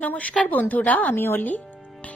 নমস্কার বন্ধুরা, আমি অলি।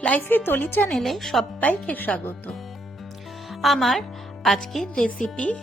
লাইফে তলি চ্যানেলে সবাইকে স্বাগত। আমার আজকের রেসিপি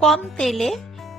কম তেলে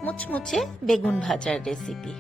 মুচমুচে বেগুন ভাজার রেসিপি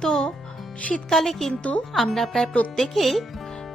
তো, শীতকালে কিন্তু আমরা প্রায় প্রত্যেকেই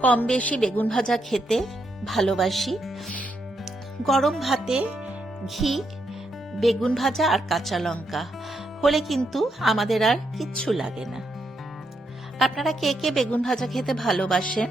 কম বেশি বেগুন ভাজা খেতে ভালোবাসি। গরম ভাতে ঘি, বেগুন ভাজা আর কাঁচা লঙ্কা। হলে কিন্তু আমাদের আর কিচ্ছু লাগে না। আপনারা কে কে বেগুন ভাজা খেতে ভালোবাসেন?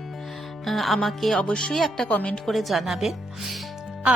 আমাকে অবশ্যই একটা কমেন্ট করে জানাবেন।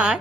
আর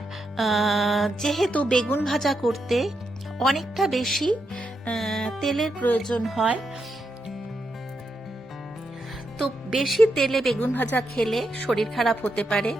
যেহেতু বেগুন ভাজা করতে অনেকটা বেশি তেলের প্রয়োজন হয়, তো বেশি তেলে বেগুন ভাজা খেলে শরীর খারাপ হতে পারে।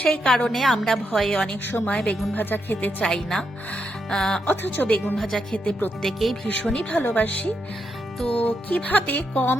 সেই কারণে আমরা ভয়ে অনেক সময় বেগুন ভাজা খেতে চাই না। অথচ বেগুন ভাজা খেতে প্রত্যেকেই ভীষণই ভালোবাসি। তো কীভাবে কম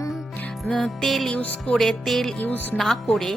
তেল ইউজ করে, তেল ইউজ না করে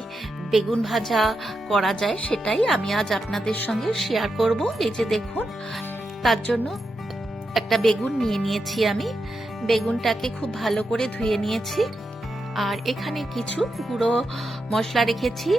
বেগুন ভাজা করা যায় সেটাই আমি আজ আপনাদের সঙ্গে শেয়ার করব। এই যে দেখুন, তার জন্য একটা বেগুন নিয়ে নিয়েছি আমি। বেগুনটাকে খুব ভালো করে ধুয়ে নিয়েছি। আর এখানে কিছু গুঁড়ো মশলা রেখেছি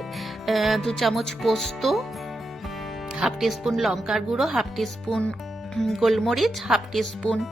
দু চামচ পোস্ত, হাফ টিস্পুন লঙ্কার গুঁড়ো, হাফ টিস্পুন গোলমরিচ, হাফ টিস্পুন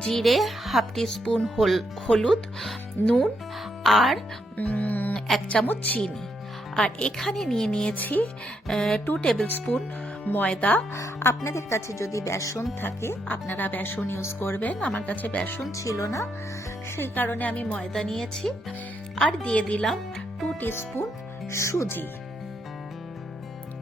জিরে, হাফ টিস্পুন হল- হলুদ, নুন আর এক চামচ চিনি। আর এখানে নিয়ে নিয়েছি টু টেবিল স্পুন ময়দা। আপনাদের কাছে যদি বেসন থাকে, আপনারা বেসন ইউজ করবেন। আমার কাছে বেসন ছিল না, সেই কারণে আমি ময়দা নিয়েছি। আর দিয়ে দিলাম টু টিস্পুন সুজি।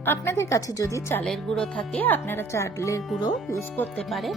আপনাদের কাছে যদি চালের গুঁড়ো থাকে, আপনারা চালের গুঁড়ো ইউজ করতে পারেন।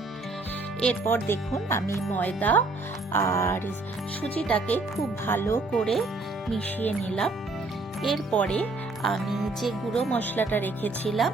এরপর দেখুন, আমি ময়দা আর সুজিটাকে খুব ভালো করে মিশিয়ে নিলাম। এরপরে আমি যে গুঁড়ো মশলাটা রেখেছিলাম,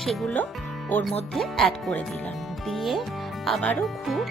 সেগুলো ওর মধ্যে অ্যাড করে দিলাম। দিয়ে আবারও খুব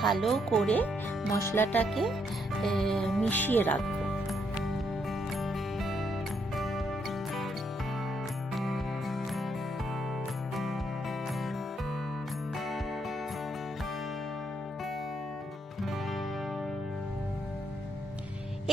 ভালো করে মশলাটাকে মিশিয়ে রাখব।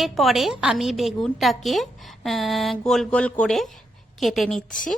এরপরে আমি বেগুনটাকে গোল গোল করে কেটে নিচ্ছি।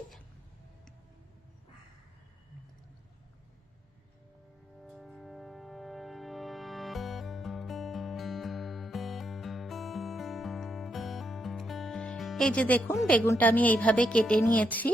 এই যে দেখুন, বেগুনটা আমি এইভাবে কেটে নিয়েছি।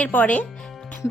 এরপরে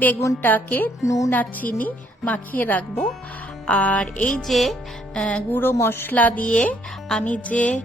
বেগুনটাকে নুন আর চিনি মাখিয়ে রাখব। আর এই যে গুঁড়ো মশলা দিয়ে আমি যে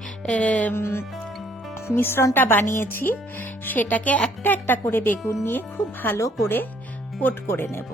মিশ্রণটা বানিয়েছি, সেটাকে একটা একটা করে বেগুন নিয়ে খুব ভালো করে কোট করে নেব।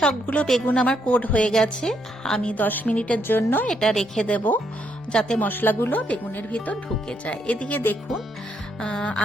সবগুলো বেগুন আমার কোড হয়ে গেছে। আমি দশ মিনিটের জন্য এটা রেখে দেব। যাতে মশলাগুলো বেগুনের ভিতর ঢুকে যায়। এদিকে দেখুন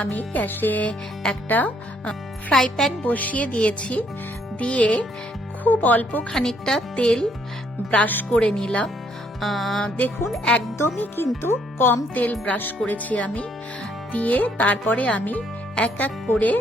আমি গ্যাসে একটা ফ্রাই প্যান বসিয়ে দিয়েছি। দিয়ে খুব অল্প খানিকটা তেল ব্রাশ করে নিলাম। দেখুন, একদমই কিন্তু কম তেল ব্রাশ করেছি আমি। দিয়ে তারপরে আমি এক এক করে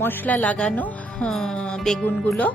মশলা লাগানো বেগুনগুলো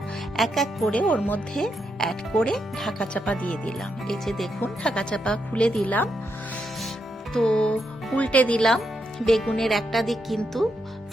এক এক করে ওর মধ্যে অ্যাড করে ঢাকা চাপা দিয়ে দিলাম। এই যে দেখুন, ঢাকা চাপা খুলে দিলাম। তো উল্টে দিলাম। বেগুনের একটা দিক কিন্তু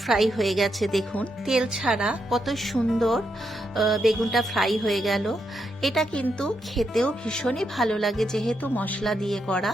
ফ্রাই হয়ে গেছে, দেখুন। তেল ছাড়া কত সুন্দর বেগুনটা ফ্রাই হয়ে গেল। এটা কিন্তু খেতেও ভীষণই ভালো লাগে, যেহেতু মশলা দিয়ে করা।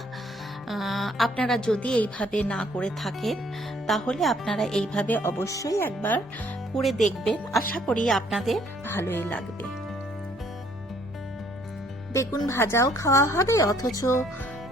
আপনারা যদি এইভাবে না করে থাকেন, তাহলে আপনারা এইভাবে অবশ্যই একবার করে দেখবেন। আশা করি আপনাদের ভালোই লাগবে। বেগুন ভাজাও খাওয়া হবে, অথচ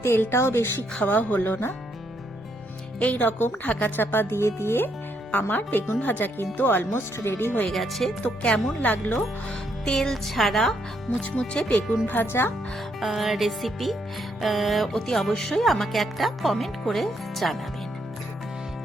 তেলটাও বেশি খাওয়া হলো না। এই রকম ঢাকা চাপা দিয়ে দিয়ে আমার বেগুন ভাজা কিন্তু অলমোস্ট রেডি হয়ে গেছে। তো কেমন লাগল? তেল ছাড়া মুচমুচে বেগুন ভাজা রেসিপি অতি অবশ্যই আমাকে একটা কমেন্ট করে জানাবেন।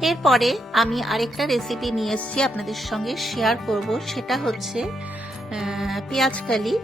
এরপরে আমি আরেকটা রেসিপি নিয়ে এসেছি আপনাদের সঙ্গে শেয়ার করব। সেটা হচ্ছে আহ, পেঁয়াজ কালি।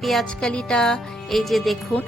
পেঁয়াজ কালিটা এই যে দেখুন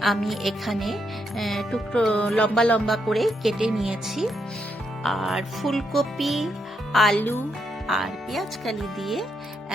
আমি এখানে টুকরো লম্বা লম্বা করে কেটে নিয়েছি। আর ফুলকপি, আলু আর পেঁয়াজ কালি দিয়ে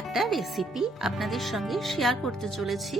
একটা রেসিপি আপনাদের সঙ্গে শেয়ার করতে চলেছি।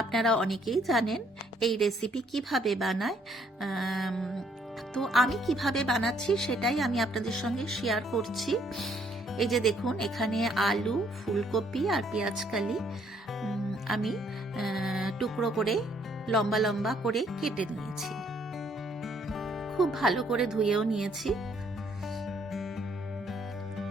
আপনারা অনেকেই জানেন এই রেসিপি কীভাবে বানায়। তো আমি কীভাবে বানাচ্ছি সেটাই আমি আপনাদের সঙ্গে শেয়ার করছি। এই যে দেখুন, এখানে আলু, ফুলকপি আর পেঁয়াজ কালি আমি টুকরো করে, লম্বা লম্বা করে কেটে নিয়েছি। খুব ভালো করে ধুয়েও নিয়েছি।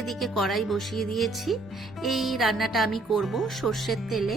এদিকে কড়াই বসিয়ে দিয়েছি। এই রান্নাটা আমি করব সর্ষের তেলে।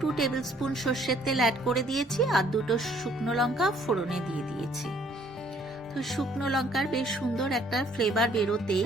টু টেবিল স্পুন সর্ষের তেল অ্যাড করে দিয়েছি আর দুটো শুকনো লঙ্কা ফোড়নে দিয়ে দিয়েছি। তো শুকনো লঙ্কার বেশ সুন্দর একটা ফ্লেভার বেরোতেই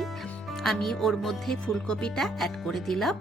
আমি ওর মধ্যে ফুলকপিটা অ্যাড করে দিলাম।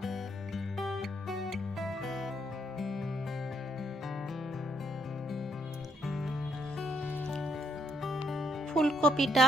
ফুলকপিটা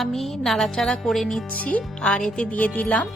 আমি নাড়াচাড়া করে নিচ্ছি আর এতে দিয়ে দিলাম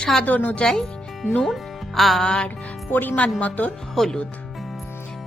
স্বাদ অনুযায়ী নুন আর পরিমাণ মতন হলুদ।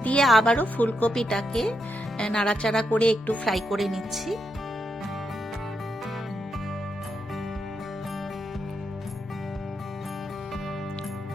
দিয়ে আবারও ফুলকপিটাকে নাড়াচাড়া করে একটু ফ্রাই করে নিচ্ছি।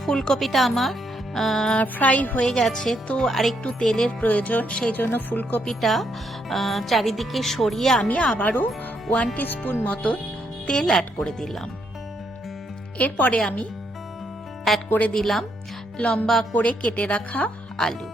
ফুলকপিটা আমার ফ্রাই হয়ে গেছে, তো আরেকটু তেলের প্রয়োজন, সেই জন্য ফুলকপিটা চারিদিকে সরিয়ে আমি আবারও ওয়ান স্পুন মতন তেল অ্যাড করে দিলাম। এরপরে আমি অ্যাড করে দিলাম লম্বা করে কেটে রাখা আলু।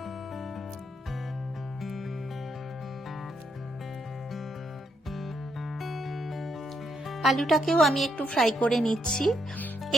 আলুটাকেও আমি একটু ফ্রাই করে নিচ্ছি।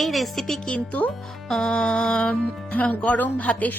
এই রেসিপি কিন্তু গরম ভাতের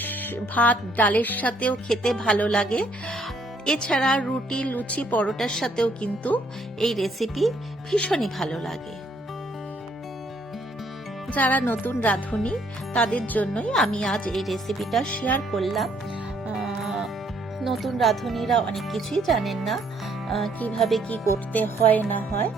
ভাত ডালের সাথেও খেতে ভালো লাগে। এছাড়া রুটি, লুচি, পরোটার সাথেও কিন্তু এই রেসিপি ভীষণই ভালো লাগে। যারা নতুন রাঁধুনি, তাদের জন্যই আমি আজ এই রেসিপিটা শেয়ার করলাম। নতুন রাঁধুনিরা অনেক কিছুই জানেন না কীভাবে কি করতে হয়, না হয়,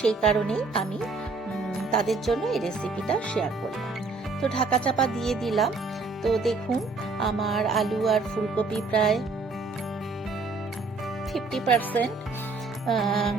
সেই কারণেই আমি তাদের জন্য এই রেসিপিটা শেয়ার করলাম। তো ঢাকা চাপা দিয়ে দিলাম। তো দেখুন, আমার আলু আর ফুলকপি প্রায় ফিফটি পার্সেন্ট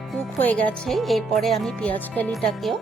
কুক হয়ে গেছে। এরপরে আমি পেঁয়াজ কালিটাকেও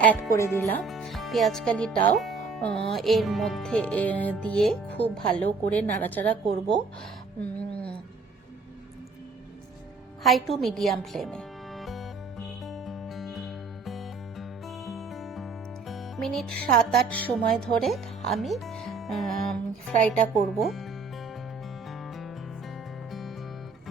অ্যাড করে দিলাম। পেঁয়াজ কালিটাও এর মধ্যে দিয়ে খুব ভালো করে নাড়াচাড়া করব হাই টু মিডিয়াম ফ্লেমে মিনিট, সাত আট সময় ধরে আমি ফ্রাইটা করব।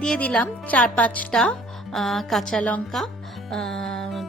দিয়ে দিলাম চার পাঁচটা কাঁচা লঙ্কা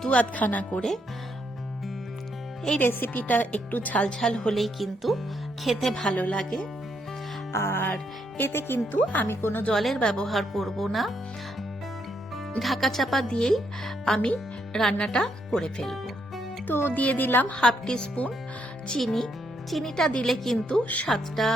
দু আধখানা করে। এই রেসিপিটা একটু ঝাল ঝাল হলেই কিন্তু খেতে ভালো লাগে। আর এতে কিন্তু আমি কোনো জলের ব্যবহার করব না। ঢাকা চাপা দিয়েই আমি রান্নাটা করে ফেলব। তো দিয়ে দিলাম হাফ টি স্পুন চিনি। চিনিটা দিলে কিন্তু স্বাদটা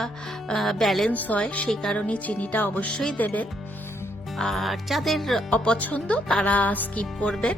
ব্যালেন্স হয়, সেই কারণে চিনিটা অবশ্যই দেবেন। আর যাদের অপছন্দ তারা স্কিপ করবেন।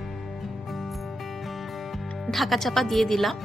ঢাকা চাপা দিয়ে দিলাম।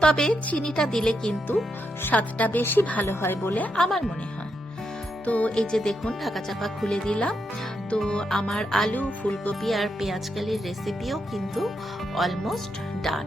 তবে চিনিটা দিলে কিন্তু স্বাদটা বেশি ভালো হয় বলে আমার মনে হয়। তো এই যে দেখুন ঢাকা চাপা খুলে দিলাম। তো আমার আলু, ফুলকপি আর পেঁয়াজ কালির রেসিপিও কিন্তু অলমোস্ট ডান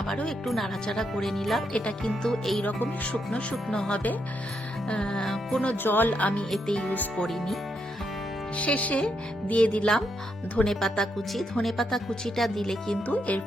আবারও একটু নাড়াচাড়া করে নিলাম। এটা কিন্তু এই রকমই শুকনো শুকনো হবে। কোনো জল আমি এতে ইউজ করিনি। শেষে দিয়ে দিলাম ধনেপাতা কুচি। ধনেপাতা কুচিটা দিলে কিন্তু এর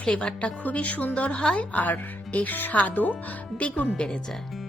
ফ্লেভারটা খুবই সুন্দর হয় আর এর স্বাদও দ্বিগুণ বেড়ে যায়।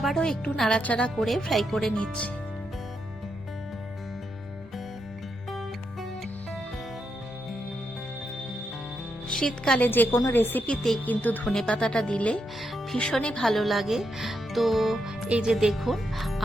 আবারও একটু নাড়াচাড়া করে ফ্রাই করে নিচ্ছি। শীতকালে যে কোনো রেসিপিতেই কিন্তু ধনে পাতাটা দিলে ভীষণই ভালো লাগে। তো এই যে দেখুন,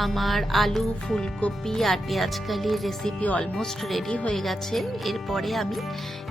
আমার আলু, ফুলকপি আর পেঁয়াজকালির রেসিপি অলমোস্ট রেডি হয়ে গেছে। এরপরে আমি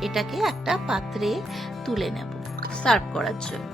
এটাকে একটা পাত্রে তুলে নেব সার্ভ করার জন্য।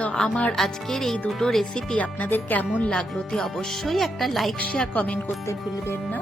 তো আমার আজকের এই দুটো রেসিপি আপনাদের কেমন লাগল তে অবশ্যই একটা লাইক শেয়ার কমেন্ট করতে ভুলবেন না।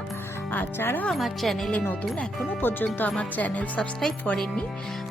আর যারা আমার চ্যানেলে নতুন, এখনও পর্যন্ত আমার চ্যানেল সাবস্ক্রাইব করেননি,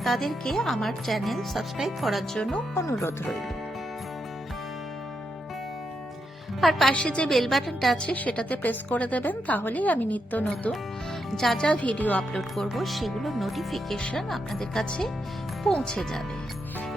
তাদেরকে আমার চ্যানেল সাবস্ক্রাইব করার জন্য অনুরোধ রইল। আর পাশে যে বেল বাটনটা আছে, সেটাতে প্রেস করে দেবেন, তাহলেই আমি নিত্য নতুন যা যা ভিডিও আপলোড করব সেগুলো নোটিফিকেশন আপনাদের কাছে পৌঁছে যাবে।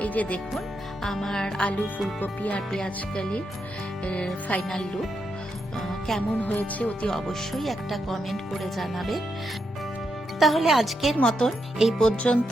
এই যে দেখুন, আমার আলু ফুলকপি আর পেঁয়াজ কালির ফাইনাল লুক কেমন হয়েছে অতি অবশ্যই একটা কমেন্ট করে জানাবেন। তাহলে আজকের মতন এই পর্যন্ত।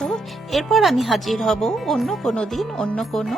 এরপর আমি হাজির হব অন্য কোনো দিন, অন্য কোনো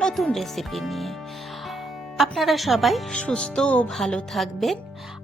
নতুন রেসিপি নিয়ে। আপনারা সবাই সুস্থ ও ভালো থাকবেন।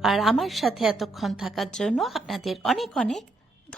আর আমার সাথে এতক্ষণ থাকার জন্য আপনাদের অনেক অনেক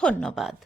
ধন্যবাদ।